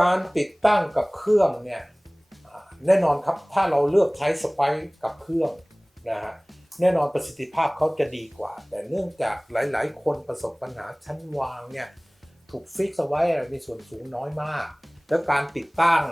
การติดตั้งกับเครื่องเนี่ยแน่นอนครับถ้าเราเลือกใช้สไปซ์กับเครื่องนะฮะแน่นอนประสิทธิภาพเขาจะดีกว่า แต่เนื่องจากหลายๆ คนประสบปัญหาชั้นวางเนี่ยถูกฟิกเอาไว้ในส่วนสูงน้อยมาก แล้วการติดตั้ง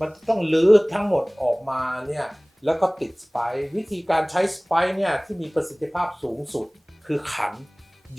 มันต้องลื้อทั้งหมดออกมาเนี่ยแล้วก็ติดสไปวิธีการใช้สไปเนี่ยที่มีประสิทธิภาพสูงสุด คือขัน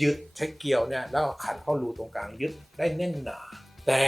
ยึดใช้เกลียวเนี่ยแล้วขันเข้ารูตรงกลางยึดได้แน่นหนา แต่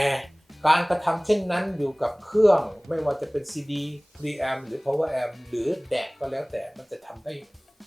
การกระทำเช่นนั้นอยู่กับเครื่องไม่ว่าจะเป็น CD preamp หรือ power amp หรือแดกก็แล้วแต่มันจะทำได้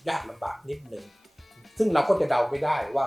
ยากลำบากนิดหนึ่ง ซึ่งเราก็จะเดาไม่ได้ว่า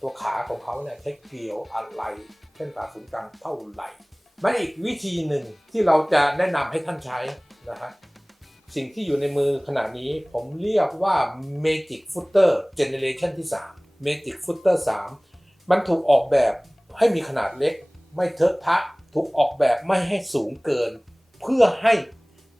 ตัวขาของเขาเนี่ยใช้เกลียวอะไรเส้นผ่าศูนย์กลางเท่าไหร่มันอีกวิธีหนึ่งที่เราจะแนะนำให้ท่านใช้นะฮะสิ่งที่อยู่ในมือขณะนี้ผมเรียกว่า Magic Footer Generation ที่ 3 Magic Footer 3 มันถูกออกแบบให้มีขนาดเล็ก ไม่เทอะทะถูกออกแบบไม่ให้สูงเกิน เพื่อให้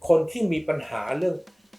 คนที่มีปัญหาเรื่อง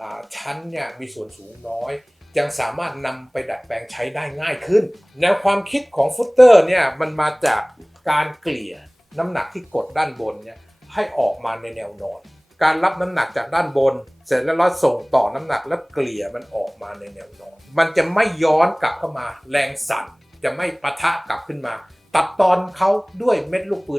อชั้นเนี่ยมีส่วนสูงน้อยยังสามารถนำไปดัดแปลงใช้ได้ง่ายขึ้น แนวความคิดของฟุตเตอร์เนี่ยมันมาจากการเกลี่ยน้ำหนักที่กดด้านบนเนี่ยให้ออกมาในแนวนอน การรับน้ำหนักจากด้านบน เสร็จแล้วเราส่งต่อน้ำหนักแล้วเกลี่ยมันออกมาในแนวนอน มันจะไม่ย้อนกลับเข้ามา แรงสั่นจะไม่ปะทะกลับขึ้นมา ตัดตอนเขาด้วยเม็ดลูกปื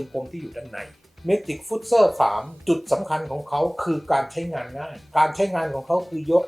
นกลมที่อยู่ด้านในเมจิกฟุตเซอร์3จุดสำคัญของเขาคือการใช้งานง่าย การใช้งานของเขาคือยก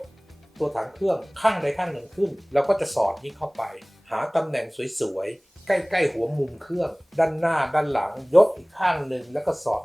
ตัวถังเครื่องข้างใดข้างหนึ่งขึ้น แล้วก็จะสอดนี้เข้าไป หาตำแหน่งสวยๆ ใกล้ๆหัวมุมเครื่อง ด้านหน้าด้านหลัง ยกอีกข้างหนึ่งแล้วก็สอด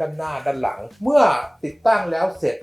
ด้านหน้าด้านหลัง เมื่อติดตั้งแล้วเสร็จ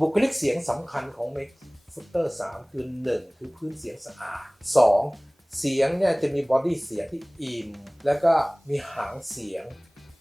บุคลิกเสียงสำคัญของเมจิกฟุตเตอร์3คือ 1 คือพื้นเสียงสะอาด 2 เสียงเนี่ยจะมีบอดี้เสียงที่อิ่มแล้วก็มีหางเสียง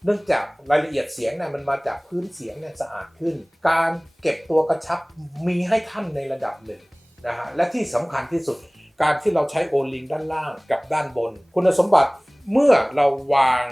เนื่องจากรายละเอียดเสียงเนี่ยมันมาจากพื้นเสียงเนี่ยสะอาดขึ้น การเก็บตัวกระชับมีให้ท่านในระดับหนึ่งนะฮะและที่สำคัญที่สุดการที่เราใช้โอลิงด้านล่างกับด้านบน คุณสมบัติเมื่อเราวาง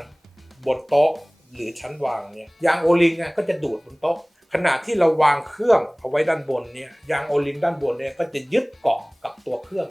บนโต๊ะหรือชั้นวางเนี่ยยางโอลิงเนี่ยก็จะดูดบนโต๊ะขณะที่เราวางเครื่องเอาไว้ด้านบนเนี่ยยางโอลิงด้านบนเนี่ยก็จะยึดเกาะกับตัวเครื่อง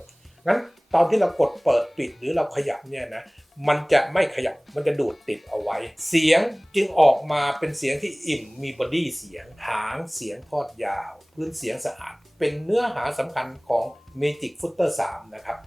อนที่เรากดเปิดปิดหรือเราขยับเนี่ยนะมันจะไม่ขยับมันจะดูดติดเอาไว้ เสียงจึงออกมาเป็นเสียงที่อิ่มมีบอดี้เสียงหางเสียงทอดยาว พื้นเสียงสะอาด เป็นเนื้อหาสำคัญของ Magic Footer 3 นะครับ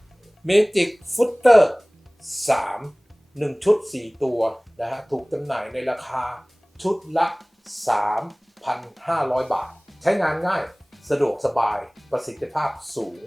Magic Footer 3 1 ชุด 4 ตัวนะฮะถูกจำหน่ายในราคาชุดละ 3,500 บาท ใช้งานง่ายสะดวกสบายประสิทธิภาพสูง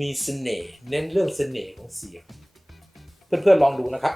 มีเสน่ห์เน้นเรื่องเสน่ห์ของเสียง เพื่อนๆลองดูนะครับ